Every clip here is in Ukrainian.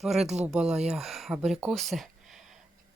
Передлубала я абрикоси,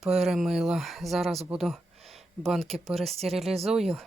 перемила. Зараз буду банки перестерилізую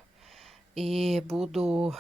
і буду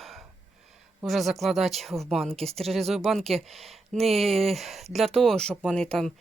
вже закладати в банки. Стерилізую банки не для того, щоб вони там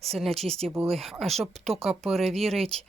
сильно чисті були, а щоб тільки перевірити,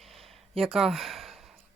яка,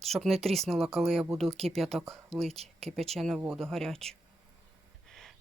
щоб не тріснула, коли я буду кип'яток лить, кип'ячену воду гарячу.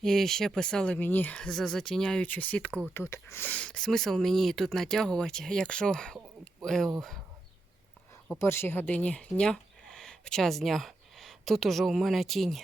І ще писали мені за затіняючу сітку тут. Смисл мені її тут натягувати, якщо е, о першій годині дня, в час дня, тут уже у мене тінь.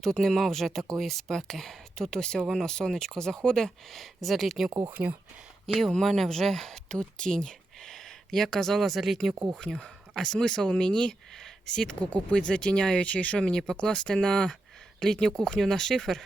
Тут нема вже такої спеки. Тут усе воно сонечко заходить за літню кухню, і в мене вже тут тінь. Я казала за літню кухню. А смисл мені сітку купити затіняючи, і що мені покласти на літню кухню на шифер,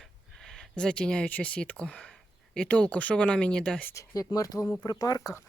затіняючу сітку. І толку, що вона мені дасть? Як мертвому припарках,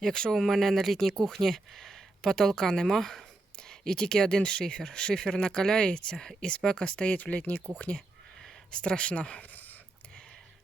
якщо у мене на літній кухні потолка нема, і тільки один шифер. Шифер накаляється, і спека стоїть в літній кухні. Страшна.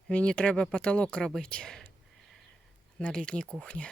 Мені треба потолок робити на літній кухні.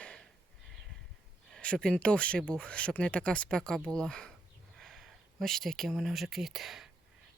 Щоб він товший був, щоб не така спека була. Бачите, які у мене вже квіти.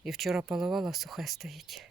І вчора поливала, сухе стоїть.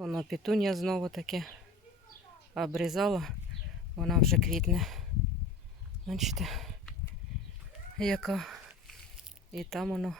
Воно пітуння знову таке обрізала, вона вже квітне. Бачите, яка. І там воно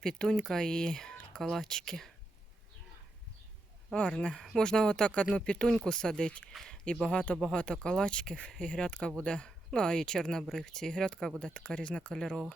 пітунька і калачки. Гарне. Можна отак одну пітуньку садити і багато-багато калачків, і грядка буде, ну а і чорнобривці, і грядка буде така різнокольорова.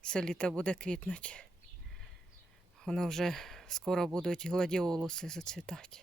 Все літо буде квітнути. Воно вже скоро будуть гладіолуси зацвітати.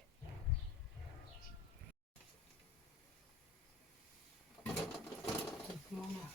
Так, мама,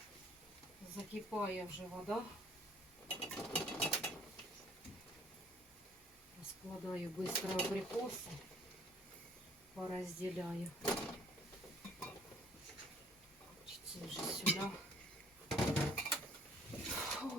закипає вже вода. Складаю быстро абрикосы, поразделяю. Хочеться вже сюди.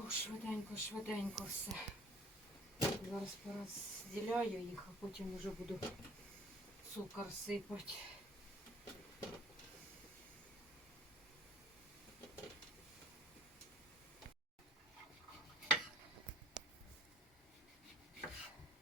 Швиденько, швиденько все. Зараз порозділяю їх, а потім вже буду цукор сипати.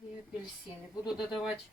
І апельсини. Буду додавати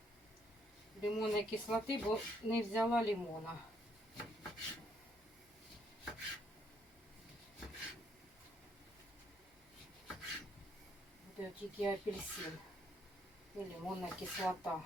лимонної кислоти, бо не взяла лимона. Буде тільки апельсин і лимонна кислота.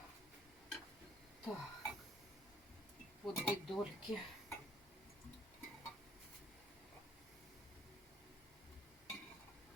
Так, по дві дольки.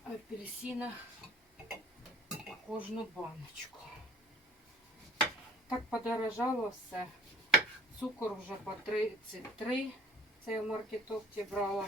Апельсина кожну баночку. Так подорожало все. Цукор вже по 33. Це я в маркетопті брала.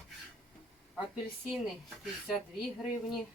Апельсини 52 гривні.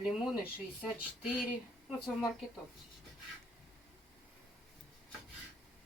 Лимони 64. Ну, це в маркетопті.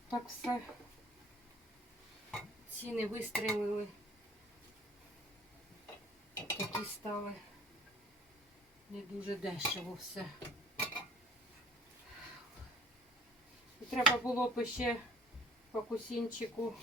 Так все. Ціни вистрілили. Такі стали. Не дуже дешево все. І треба було б ще по кусінчику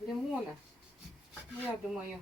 лимона. Ну, я думаю,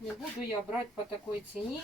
не буду я брати по такій ціні,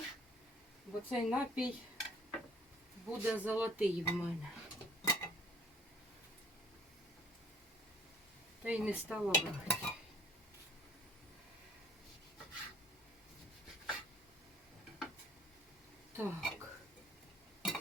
бо цей напій буде золотий в мене. Та й не стала брати. Так,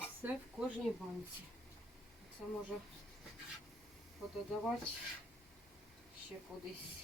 все в кожній банці. Це може пододавати ще кудись.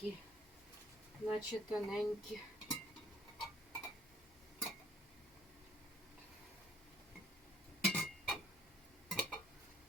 Такі, наче тоненькі.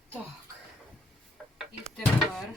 Так, і тепер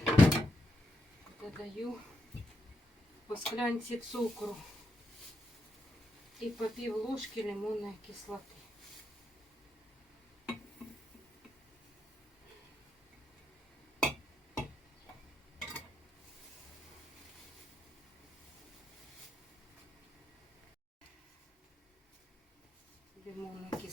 додаю по склянці цукру і по пів ложки лимонної кислоти.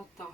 красота.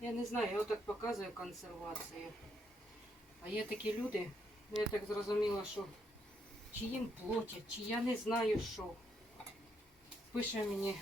Я не знаю, я отак показую консервацію. А є такі люди, ну я так зрозуміла, що чи їм платять, чи я не знаю що. Пише мені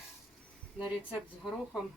на рецепт з горохом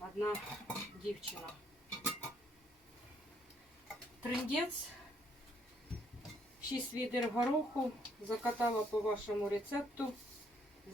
одна дівчина. Триндець 6 відер гороху, закатала по вашому рецепту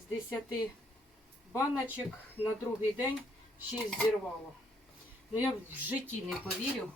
з 10 баночок на другий день 6 зірвала. Ну я в житті не повірю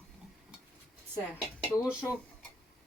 в це, тому що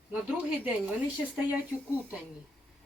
на другий день вони ще стоять укутані.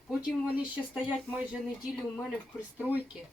Потім вони ще стоять майже неділю у мене в пристройці,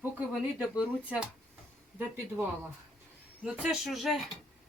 поки вони доберуться до підвала. Ну це ж уже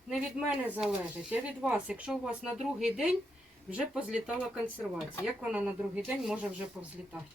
не від мене залежить, а від вас. Якщо у вас на другий день вже позлітала консервація, як вона на другий день може вже повзлітати?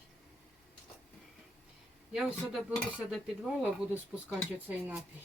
Я ось доберуся до підвалу, буду спускати оцей напій.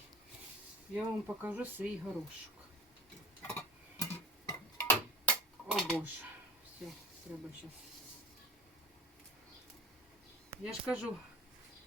Я вам покажу свій горошок. О боже, все, треба зараз. Я ж кажу,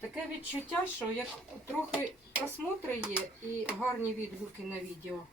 таке відчуття, що як трохи просмотри є і гарні відгуки на відео,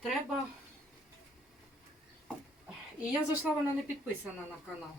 треба. І я зайшла, вона не підписана на канал.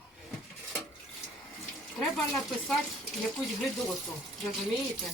Треба написати якусь гидоту, розумієте?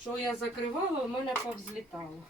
Що я закривала, у мене повзлітало.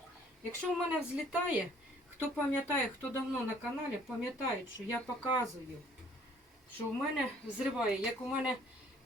Якщо у мене взлітає, хто пам'ятає, хто давно на каналі, пам'ятає, що я показую, що в мене взриває, як у мене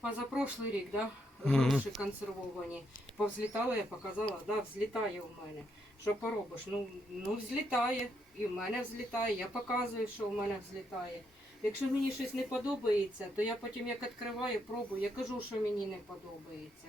позапрошлий рік, да, гроші консервовані, повзлітало, я показала, да, взлітає у мене. Що поробиш? Ну, ну взлітає, і в мене взлітає, я показую, що в мене взлітає. Якщо мені щось не подобається, то я потім як відкриваю, пробую, я кажу, що мені не подобається.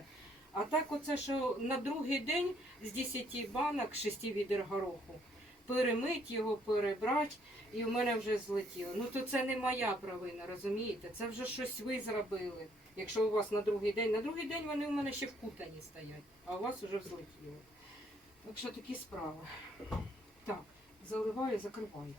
А так оце, що на другий день з 10 банок, 6 відер гороху, перемить його, перебрати, і в мене вже злетіло. Ну то це не моя провина, розумієте? Це вже щось ви зробили. Якщо у вас на другий день, на другий день вони у мене ще вкутані стоять, а у вас вже взлетіло. Так що такі справи. Так, заливаю, закриваю.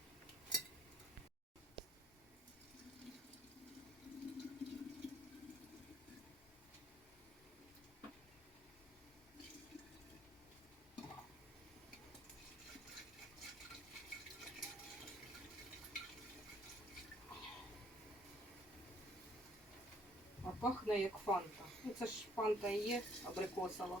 А пахне як фанта. Ну це ж фанта є абрикосова.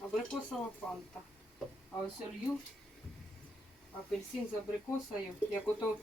Абрикосова фанта. А ось олью апельсин з абрикосою. Як ото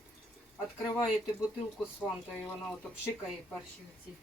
відкриваєте бутилку з фантою, вона ото пшикає перші ці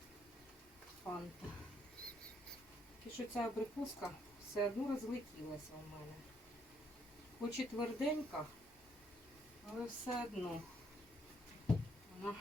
фанта. Тільки що ця абрикоска все одно розлетілася у мене. Хоч і тверденька, але все одно вона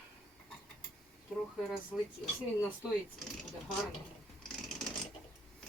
трохи розлетілася. Він настоїться буде гарний.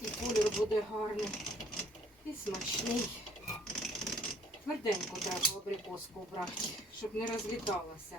І колір буде гарний. І смачний. Тверденько треба абрикоску брати, щоб не розліталася.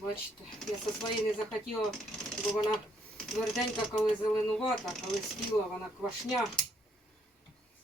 Бачите, я со своєї не захотіла, бо вона тверденька, коли зеленувата, коли спіла, вона квашня.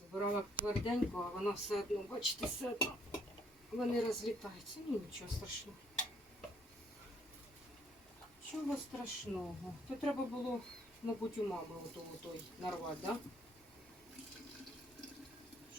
Забирала тверденьку, а вона все одно, бачите, все одно. Вони розлітаються. Ну нічого страшного. Чого страшного? То треба було, мабуть, у мами той нарвати, да?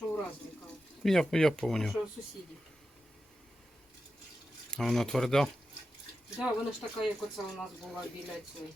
Що у Разника, Я, я поняв. що у сусідів. А вона тверда? Да, вона ж така, як оце у нас була біля цієї,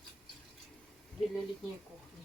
біля літньої кухні.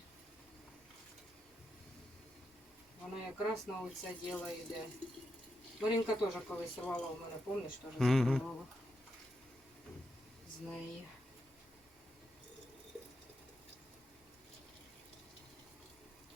Вона якраз на оце діло йде. Марінка теж колись рвала у мене, пам'ятаєш, теж Мгм. закривала з неї.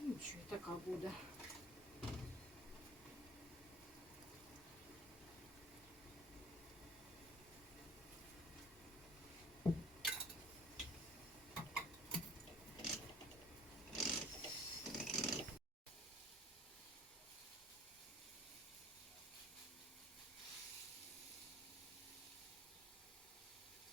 Нічого, і така буде.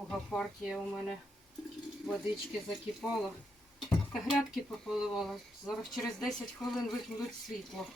Друга партія у мене водички закипала. Та грядки пополивала. Зараз через 10 хвилин вимкнуть світло.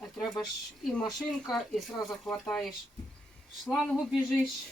А треба ж і машинка, і зразу хватаєш шлангу біжиш,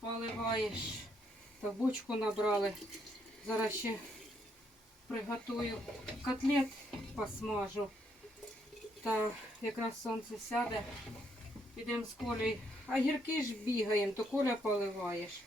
поливаєш. Та бочку набрали. Зараз ще приготую котлет, посмажу. Та якраз сонце сяде. Підемо з Колею. А гірки ж бігаємо, то Коля поливаєш.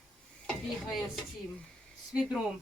Бігає з цим, з відром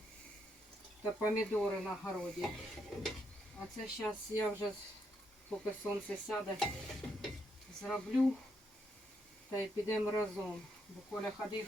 та помідори на городі. А це зараз я вже, поки сонце сяде, зроблю та й підемо разом. Бо Коля ходив,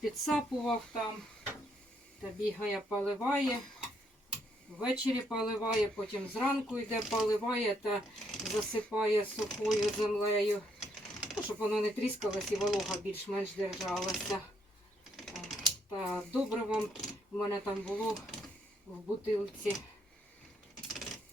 підсапував там, та бігає, поливає. Ввечері поливає, потім зранку йде, поливає та засипає сухою землею, щоб воно не тріскалось і волога більш-менш держалася. Та добре вам у мене там було в бутилці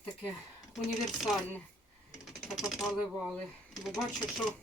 таке універсальне. Так поливали. Бо бачу, що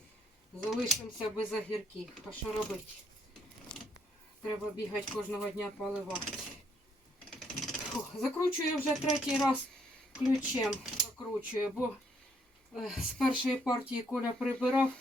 залишимося без огірків. А що робити? Треба бігати кожного дня поливати. Фух, закручую вже третій раз ключем. Закручую, бо е, з першої партії Коля прибирав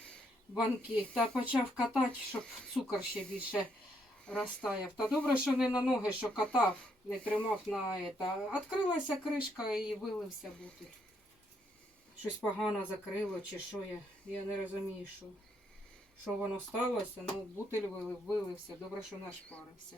банки та почав катати, щоб цукор ще більше розтаяв. Та добре, що не на ноги, що катав, не тримав на це. Відкрилася кришка і вилився бутиль. Щось погано закрило чи що я. Я не розумію, що, що воно сталося. Ну, бутиль вилив, вилився. Добре, що нашпарився.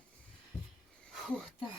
Фух, так.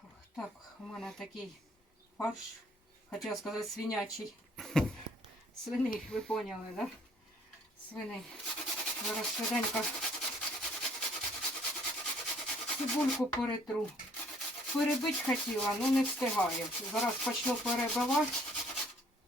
Фух, так, у мене такий фарш. Хотіла сказати свинячий. Свиний, ви поняли, да? Свиний. Зараз швиденько цибульку перетру. Перебить хотіла, але не встигаю. Зараз почну перебивати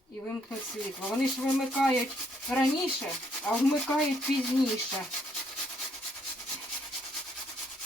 і вимкнуть світло. Вони ж вимикають раніше, а вмикають пізніше.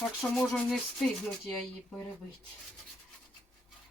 Так що можу не встигнути я її перебити.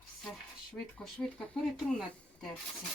Все, швидко, швидко перетру на терці.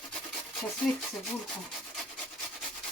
Часник, цибульку.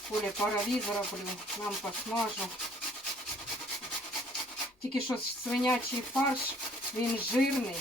Поле парові зроблю, нам посмажу. Тільки що свинячий фарш, він жирний.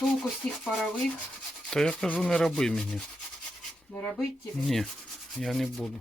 Толку з тих парових Та я кажу, не роби мені. не робить тобі. Ні, я не буду.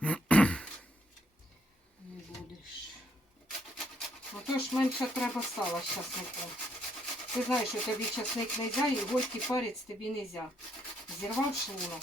Не будеш. Отож менше треба стало з часником. Ти знаєш, що тобі часник не можна і горький перець тобі не можна. Зірвав шлунок.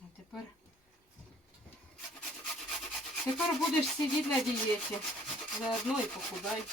А тепер. Тепер будеш сидіти на дієті. Заодно і похудаєш.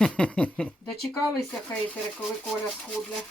Дочекалися хейтери, коли Коля схудне.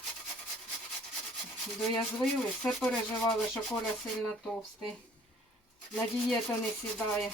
Доязвили, все переживали, що Коля сильно товстий. На дієту не сідає.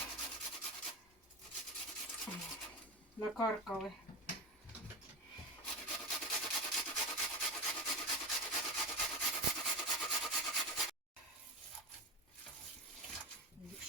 Накаркали.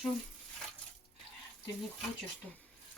Якщо ти не хочеш, то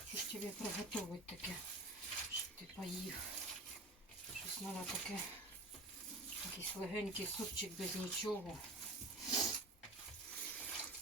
що ж тобі приготувати таке, щоб ти поїв. Щось треба таке. Якийсь легенький супчик без нічого.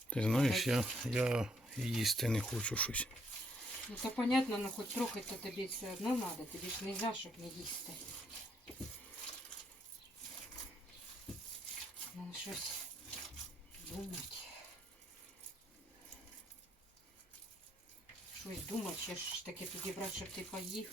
Ти знаєш, я, я їсти не хочу щось. Ну то понятно, ну хоч трохи то тобі все одно треба, тобі ж не можна, щоб не їсти. Треба щось думати. Щось думати, ще ж таке підібрати, щоб ти поїв.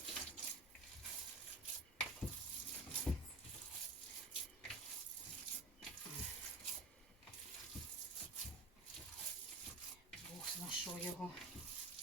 Бог зна що його.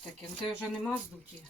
Таке, ну ти вже нема здуті.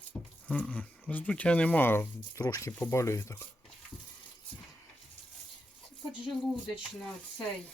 М-м. Здуття нема, трошки побалює так. Це поджелудочна, цей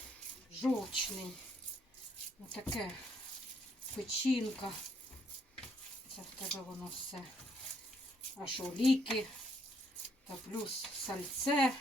жовчний. Отаке печінка. Це в тебе воно все. Аж ліки. Та плюс сальце.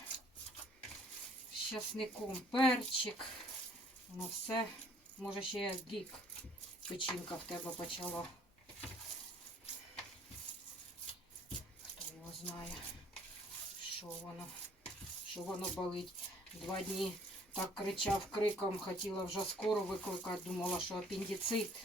З часником перчик. Воно все. Може ще рік печінка в тебе почала. Хто його знає, що воно, що воно болить. Два дні так кричав криком, хотіла вже скоро викликати, думала, що апендицит.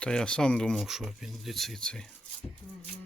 Та я сам думав, що апендицит цей. Угу.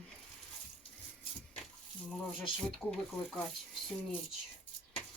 Думала вже швидку викликати всю ніч.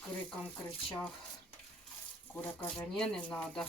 Криком кричав. Кура каже, ні, не треба.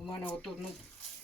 У мене отут, ну,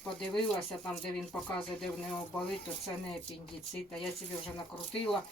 подивилася там, де він показує, де в нього болить, то це не апендицит. А я собі вже накрутила,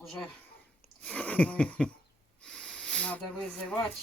вже треба визивати,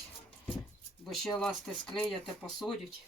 бо ще ласти склеять та посадять.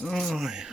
Ой.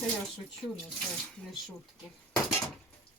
Це я шучу, ну це не шутки.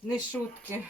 Не шутки.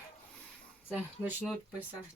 Це почнуть писати.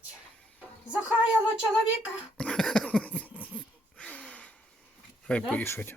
Захаяло чоловіка. Хай Да? пишуть.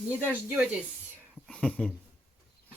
Не дождетесь.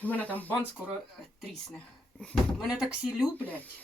У мене там бан скоро трісне. Мене так всі люблять.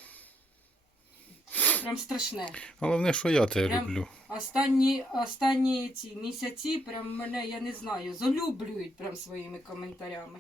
Прям страшне. Головне, що я тебе Прям- люблю. Останні, останні ці місяці прям мене, я не знаю, залюблюють прям своїми коментарями.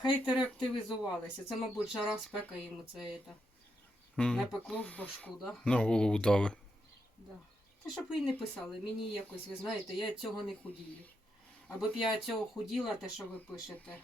Хейтери активізувалися. Це, мабуть, жара спека йому це, це М, напекло в башку, да? На голову дали. Да. Та щоб ви не писали, мені якось, ви знаєте, я цього не худію. Аби б я цього худіла, те, що ви пишете.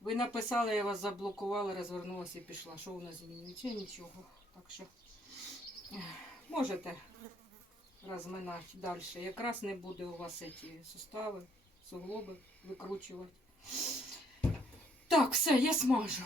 Ви написали, я вас заблокувала, розвернулася і пішла. Що у нас змінюється? Нічого. Так що можете розминати далі. Якраз не буде у вас ці сустави, суглоби викручувати. Так, все, я смажу.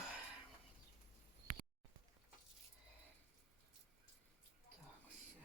Так, все.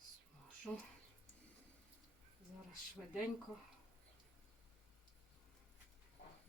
Смажу. Зараз швиденько.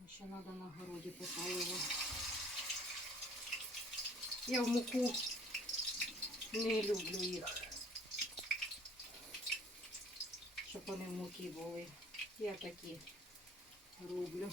Ще треба на городі попаливо. Я в муку не люблю їх. Щоб вони в муки були. Я такі роблю.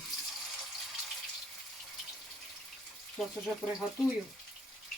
Зараз вже приготую.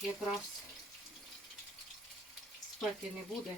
Якраз спеки не буде.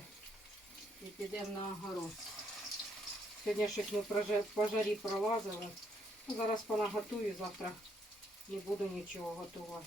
І підемо на огород. Сьогодні щось ми проже- по жарі пролазили. Ну, Зараз понаготую, завтра не буду нічого готувати.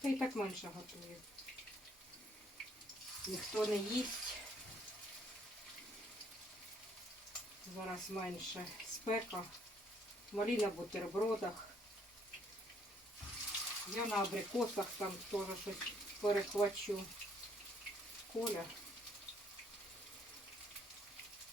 Та й так менше готую. Ніхто не їсть. Зараз менше спека. Малі на бутербродах. Я на абрикосах там теж щось перехвачу. Коля.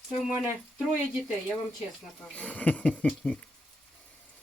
Це в мене троє дітей, я вам чесно кажу.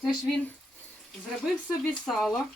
Це ж він зробив собі сало,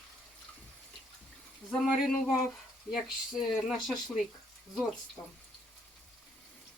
замаринував, як е, на шашлик з оцтом.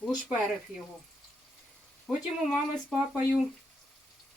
Лушперив його. Потім у мами з папою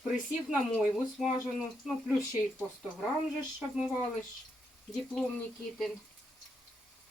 присів на мойву смажену, ну плюс ще й по 100 грам же ж обмивали ж диплом Нікітин.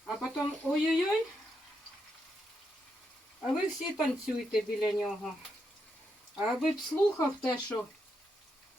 А потім ой-ой-ой, а ви всі танцюйте біля нього. А аби б слухав те, що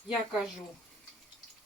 я кажу,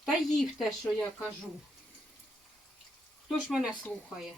та їв те, що я кажу. Хто ж мене слухає?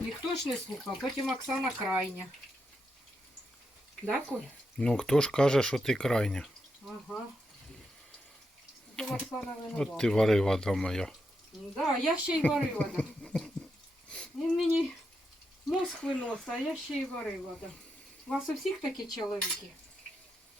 Ніхто ж не слухав, потім Оксана крайня. Да, Коль? Ну, хто ж каже, що ти крайня? Ага. Потім Оксана винувата. От ти варива да моя. Да, я ще й варила. Да. Він мені мозг виносить, а я ще й варила. Да. У вас у всіх такі чоловіки?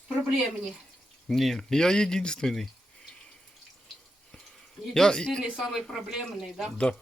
Проблемні. Ні, я єдинственний. Єдиний самий проблемний, да? Да.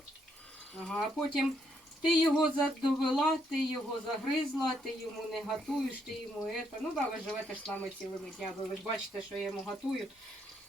Ага, а потім ти його задовела, ти його загризла, ти йому не готуєш, ти йому это. Ну да, ви живете з нами цілими днями, ви ж бачите, що я йому готую.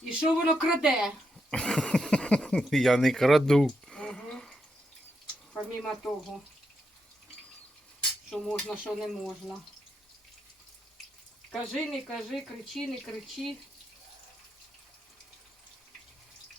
І що воно краде? Я не краду. Угу. Помімо того, що можна, що не можна. Кажи, не кажи, кричи, не кричи.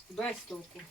Без толку.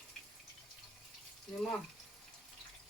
Нема.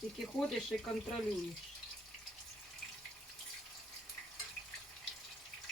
Тільки ходиш і контролюєш.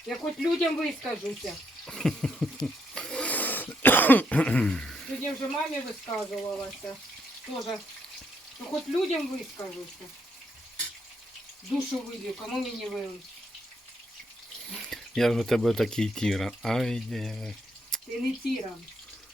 Я хоч людям вискажуся. Сьогодні вже мамі висказувалася. Тоже. Ну хоч людям вискажуся. Душу вилью, кому мені вилить. Я ж у тебе такий тіран. Ай-яй-яй. Ти не тіран.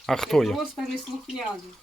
А Ти хто я? просто неслухняний.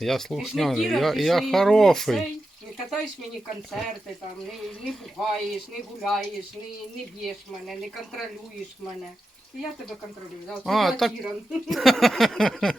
Я Ти ж не слухняний, Кіра, я, ти ж я не- хороший. Не, цей, не катаєш мені концерти, там, не, не пугаєш, не гуляєш, не, не б'єш мене, не контролюєш мене. І Я тебе контролюю. Да? Це А, я так- тиран.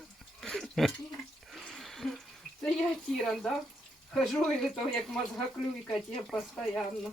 Це я тиран, да? Хожу і то як мозгоклюйка тебе постійно.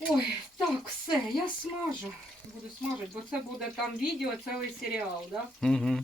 Ой, так, все, я смажу. Буду смажити, бо це буде там відео, цілий серіал, да? Угу.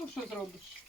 Ну, що зробиш?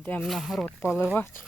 Йдемо на город поливати.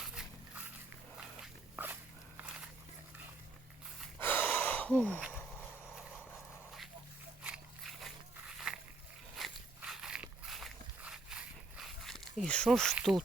І що ж тут?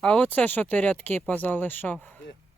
А оце що ти рядки позалишав?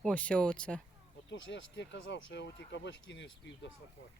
Ось оце. Отож я ж тебе казав, що я оті кабачки не встиг досапати.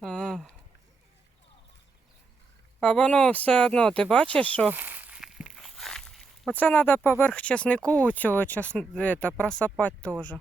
А. а воно все одно, ти бачиш, що оце треба поверх часнику у цього час... это, просапати теж.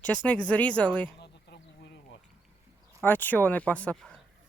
Часник зрізали, Треба траву виривати. а чого не посап?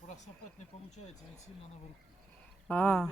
Просапати не виходить, він сильно наверху. А.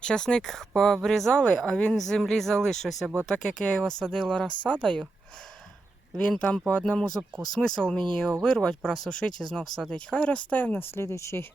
часник пообрізали, а він в землі залишився, бо так як я його садила розсадою, він там по одному зубку. Смисл мені його вирвати, просушити і знов садити. Хай росте на слідуючий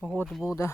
год буде.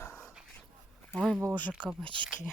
Ой боже, кабачки.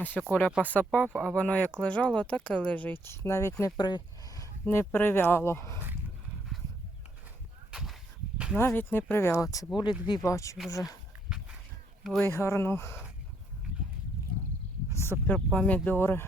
Ось Коля посапав, а воно як лежало, так і лежить. Навіть не, при... не привяло. Навіть не привяло. Цибулі дві бачу вже. Вигарну. Супер помідори.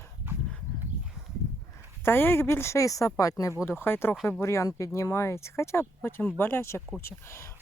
Та я їх більше і сапати не буду. Хай трохи бур'ян піднімається. Хоча потім боляча куча.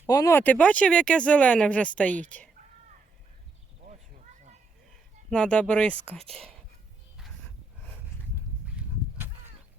Оно, ти бачив, яке зелене вже стоїть? Надо бризкати.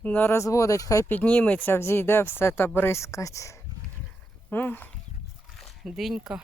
На розводить, хай підніметься, взійде все та бризкать. О, динька.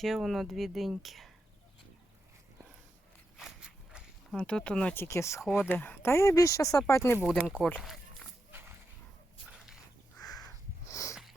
Ще воно дві диньки. А тут воно тільки сходи. Та я більше сапати не будем, Коль.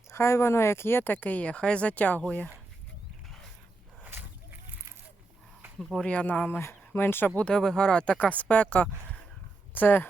Хай воно як є, так і є. Хай затягує бур'янами. Менше буде вигорати. Така спека. Це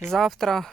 завтра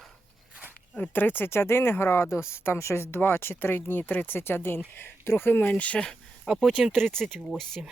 31 градус, там щось 2 чи 3 дні 31, трохи менше, а потім 38.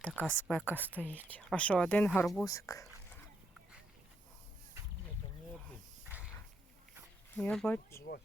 Така спека стоїть. А що, один гарбузик? Ні, там не один. Я бачу.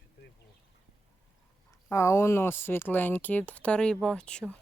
А воно світленький, вторий бачу.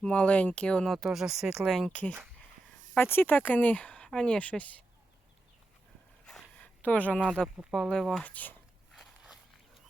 Маленький, воно теж світленький. А ці так і не, а ні, щось. Теж треба пополивати.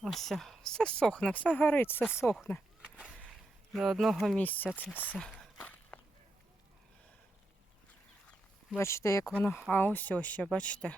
Ось, все сохне, все горить, все сохне. До одного місця це все. Бачите, як воно. А ось ось ще, бачите,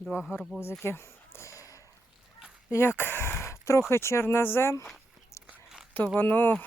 два гарбузики. Як трохи чорнозем, то воно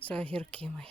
це огірки мої.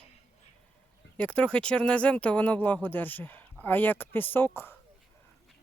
Як трохи чорнозем, то воно влагу держить. А як пісок,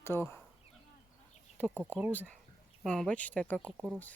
то, то кукуруза. О, бачите, яка кукуруза.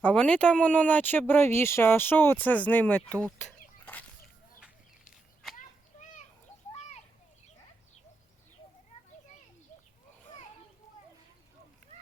А вони там воно наче бравіше. А що оце з ними тут?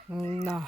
На.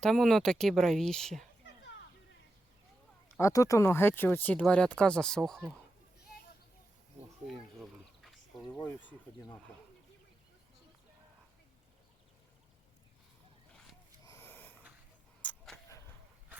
Там воно такі бравіші. А тут воно геть оці два рядка засохло. Ну, що я їм зроблю? Поливаю всіх одинаково.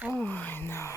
Ой, ну.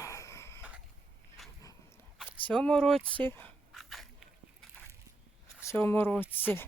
В цьому році. В цьому році.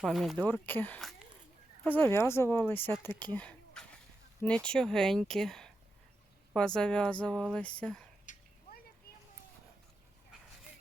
Помідорки зав'язувалися такі. Нічогенькі позав'язувалися.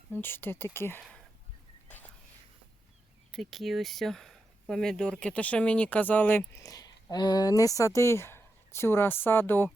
Бачите, такі. Такі ось помідорки. То, що мені казали, е, не сади цю розсаду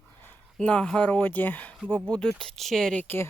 на городі, бо будуть черіки.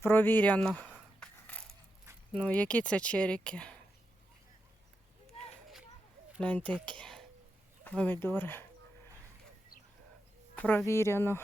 Провіряно. Ну, які це черіки? Гляньте, які помідори. Провіряно.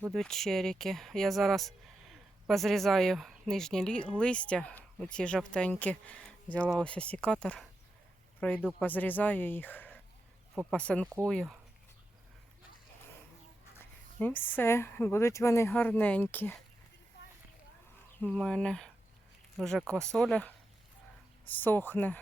Будуть черіки. Я зараз позрізаю нижні листя, оці жовтенькі. Взяла ось осікатор. Пройду, позрізаю їх, попасанкую. І все, будуть вони гарненькі. У мене вже квасоля сохне.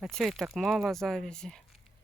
А чого і так мало завязі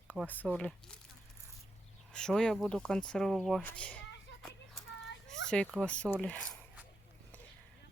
квасолі? Що я буду консервувати з цієї квасолі?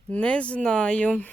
Не знаю.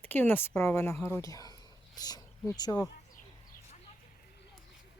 Такі в нас справи на городі. Нічого.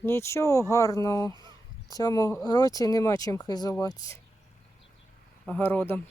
Нічого гарного. В цьому році нема чим хизуватися огородом.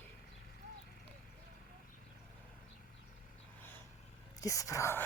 Такі справи.